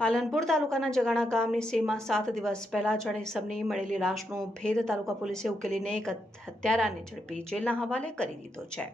પાલનપુર તાલુકાના જગાણા ગામની સીમમાં સાત દિવસ પહેલા જણે સમની મળેલી લાશનો ભેદ તાલુકા પોલીસે ઉકેલીને એક હત્યારાને ઝડપી જેલના હવાલે કરી દીધો છે.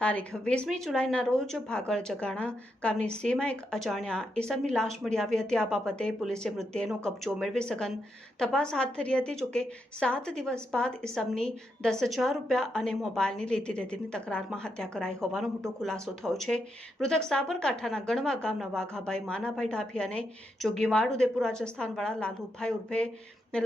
તારીખ વીસમી જુલાઈના રોજ ભાગળ જગાણા ગામની સીમા એક અજાણ્યા ઈસમની લાશ મળી આવી હતી. આ બાબતે પોલીસે મૃતદેહનો કબજો મેળવી સઘન તપાસ હાથ ધરી હતી જોકે સાત દિવસ બાદ ઈસમની દસ હજાર રૂપિયા અને મોબાઈલની લેતી દેતીની તકરારમાં હત્યા કરાઈ હોવાનો મોટો ખુલાસો થયો છે. મૃતક સાબરકાંઠાના ગણવા ગામના વાઘાભાઈ માનાભાઈ ડાભી અને જોગીવાડ, ઉદયપુર, રાજસ્થાનવાળા લાલુભાઈ ઉર્ફે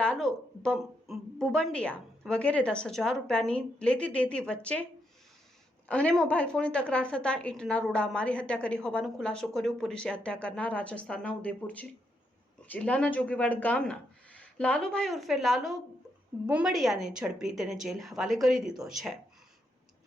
લાલો બુબંડિયા વગેરે દસ હજાર રૂપિયાની લેતી દેતી વચ્ચે અને મોબાઈલ ફોનની તકરાર થતાં ઈંટના રોડા મારી હત્યા કરી હોવાનો ખુલાસો કર્યો. પોલીસે હત્યા કરનાર રાજસ્થાનના ઉદયપુર જિલ્લાના જોગીવાડ ગામના લાલુભાઈ ઉર્ફે લાલુ બુમડિયાને ઝડપી તેને જેલ હવાલે કરી દીધો છે.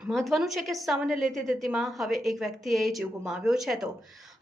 મહત્વનું છે કે સામાન્ય લેતી દેતીમાં હવે એક વ્યક્તિએ જીવ ગુમાવ્યો છે તો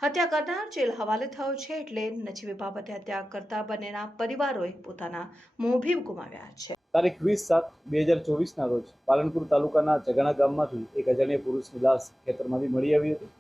હત્યા કરનાર જેલ હવાલે થયો છે એટલે નજીવી બાબતે હત્યા કરતા બંનેના પરિવારોએ પોતાના મોભી ગુમાવ્યા છે. તારીખ વીસ સાત બે હજાર ચોવીસના રોજ પાલનપુર તાલુકાના જગાણા ગામમાંથી એક અજાણ્યા પુરુષની લાશ ખેતરમાંથી મળી આવી હતી.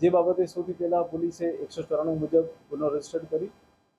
જે બાબતે સૌથી પહેલાં પોલીસે એકસો ચોરાણું મુજબ ગુનો રજિસ્ટર કરી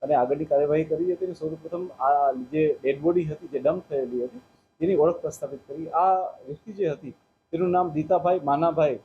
અને આગળની કાર્યવાહી કરી હતી અને સૌપ્રથમ આ જે ડેડ હતી, જે ડમ્પ થયેલી હતી, તેની ઓળખ પ્રસ્થાપિત કરી. આ વ્યક્તિ જે હતી, તેનું નામ દીતાભાઈ માનાભાઈ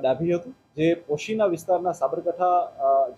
ડાભી હતું, જે પોશીના વિસ્તારના સાબરકાંઠા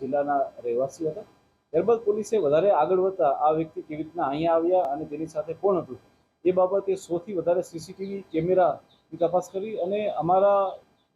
જિલ્લાના રહેવાસી હતા. ત્યારબાદ પોલીસે વધારે આગળ વધતા આ વ્યક્તિ કેવી રીતના અહીંયા આવ્યા અને તેની સાથે કોણ હતું? એ બાબતે સૌથી વધારે સીસીટીવી કેમેરાની તપાસ કરી અને અમારા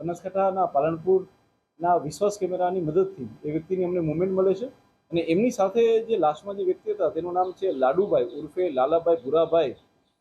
બનાસકાંઠાના પાલનપુરના વિશ્વાસ કેમેરાની મદદથી એ વ્યક્તિની અમને મુવમેન્ટ મળે છે અને એમની સાથે જે લાસ્ટમાં જે વ્યક્તિ હતા તેનું નામ છે લાડુભાઈ ઉર્ફે લાલાભાઈ ભુરાભાઈ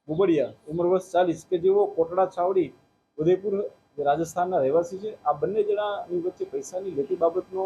બુબડિયા, ઉંમર વર્ષ ચાલીસ, કે જેઓ કોટડા, છાવડી, ઉદયપુર રાજસ્થાનના રહેવાસી છે, આ બંને જણાની વચ્ચે પૈસાની લેતી બાબતનો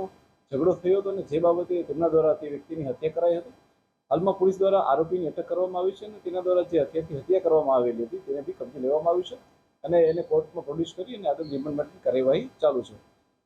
ઝઘડો થયો હતો અને જે બાબતે તેમના દ્વારા તે વ્યક્તિની હત્યા કરાઈ હતી. હાલમાં પોલીસ દ્વારા આરોપીની અટક કરવામાં આવી છે અને તેના દ્વારા જે હત્યાથી હત્યા કરવામાં આવેલી હતી, તેને બી કબજે લેવામાં આવ્યું છે અને એને કોર્ટમાં પ્રોડ્યુસ કરી અને આગળ રિમાન્ડ માટેની કાર્યવાહી ચાલુ છે.